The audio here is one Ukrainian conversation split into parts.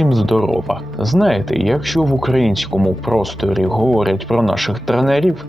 Всім здорова. Знаєте, якщо в українському просторі говорять про наших тренерів,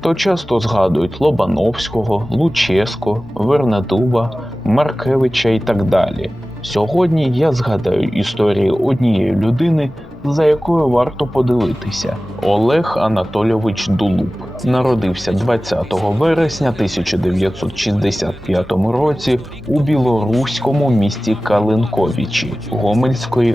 то часто згадують Лобановського, Луческо, Вернадуба, Маркевича і так далі. Сьогодні я згадаю історію однієї людини, за якою варто подивитися. Олег Анатолійович Дулуб народився 20 вересня 1965 році у білоруському місті Калинковичі Гомельської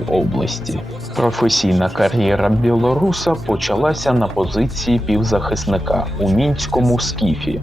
області. Професійна кар'єра білоруса почалася на позиції півзахисника у мінському скіфі.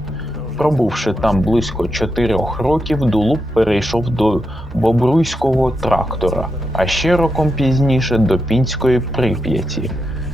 Пробувши там близько чотирьох років, Дулуб перейшов до Бобруйського трактора, а ще роком пізніше до Пінської Прип'яті.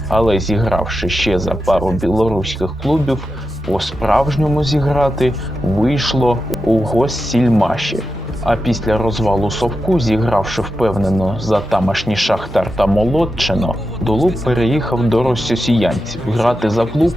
Але зігравши ще за пару білоруських клубів, по-справжньому зіграти вийшло у Госсільмаші. А після розвалу Совку, зігравши впевнено за тамашній Шахтар та Молодчино, Дулуб переїхав до росіянців грати за клуб,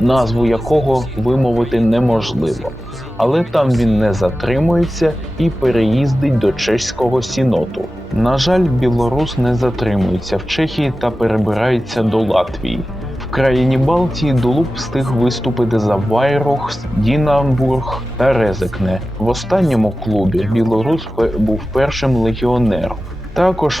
назву якого вимовити неможливо. Але там він не затримується і переїздить до чеського сіноту. На жаль, білорус не затримується в Чехії та перебирається до Латвії. В країні Балтії Дулуб встиг виступити за Вайрох, Дінамбург та Резекне. В останньому клубі білорус був першим легіонером. Також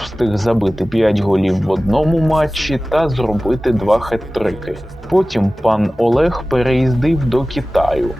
встиг забити 5 голів в одному матчі та зробити два хет-трики. Потім пан Олег переїздив до Китаю,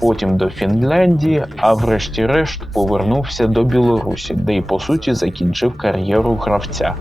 потім до Фінляндії, а врешті-решт повернувся до Білорусі, де й по суті закінчив кар'єру гравця.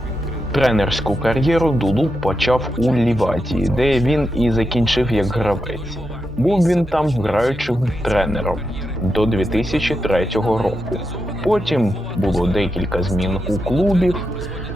Тренерську кар'єру Дулуб почав у Лівадії, де він і закінчив як гравець. Був він там граючим тренером до 2003 року. Потім було декілька змін у клубів,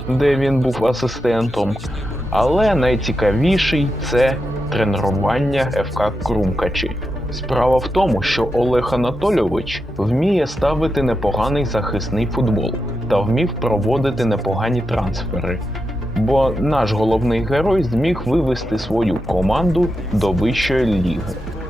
де він був асистентом. Але найцікавіший це тренування ФК Крумкачі. Справа в тому, що Олег Анатолійович вміє ставити непоганий захисний футбол та вмів проводити непогані трансфери. Бо наш головний герой зміг вивести свою команду до вищої ліги,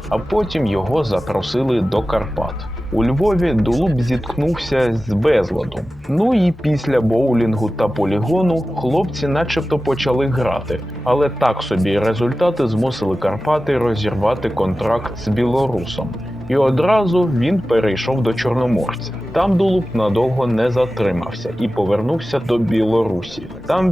а потім його запросили до Карпат. У Львові Дулуб зіткнувся з безладом. Ну і після боулінгу та полігону хлопці начебто почали грати, але так собі результати змусили Карпати розірвати контракт з білорусом. І одразу він перейшов до Чорноморця. Там Дулуб надовго не затримався і повернувся до Білорусі. Там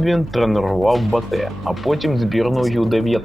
він тренував Бате, а потім збірну Ю-19.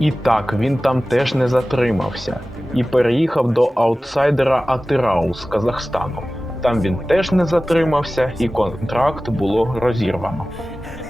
І так, він там теж не затримався і переїхав до аутсайдера Атирау з Казахстану. Там він теж не затримався, і контракт було розірвано.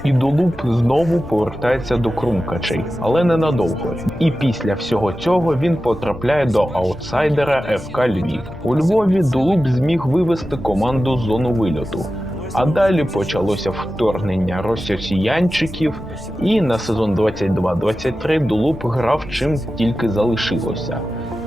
І Дулуб знову повертається до Крумкачей, але ненадовго. І після всього цього він потрапляє до аутсайдера ФК Львів. У Львові Дулуб зміг вивести команду з зону вильоту. А далі почалося вторгнення росіянчиків, і на сезон 22-23 Дулуб грав чим тільки залишилося.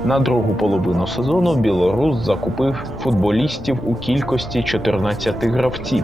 На другу половину сезону білорус закупив футболістів у кількості 14 гравців.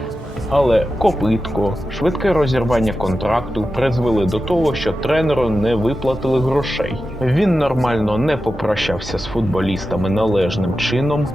Але копитко, швидке розірвання контракту призвели до того, що тренеру не виплатили грошей. Він нормально не попрощався з футболістами належним чином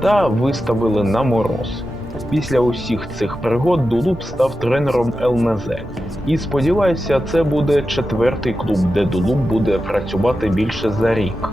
та виставили на мороз. Після усіх цих пригод Дулуб став тренером ЛНЗ. І сподіваюся, це буде четвертий клуб, де Дулуб буде працювати більше за рік.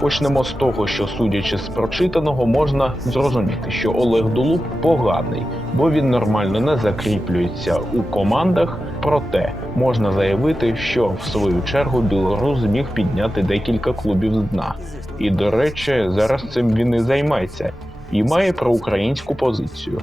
Почнемо з того, що судячи з прочитаного, можна зрозуміти, що Олег Дулуб поганий, бо він нормально не закріплюється у командах. Проте можна заявити, що в свою чергу білорус зміг підняти декілька клубів з дна. І до речі, зараз цим він і займається і має проукраїнську позицію.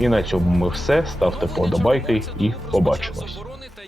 І на цьому ми все. Ставте подобайки і побачимось.